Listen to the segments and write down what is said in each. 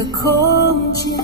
的空间，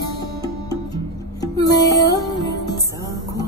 没有人走过，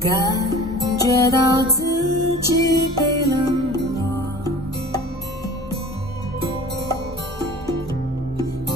感觉到自己被冷落。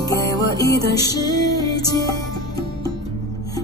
给我一段时间，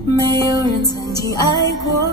没有人曾经爱过，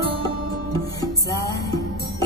再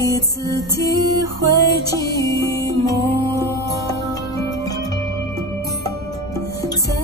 一次体会寂寞。曾。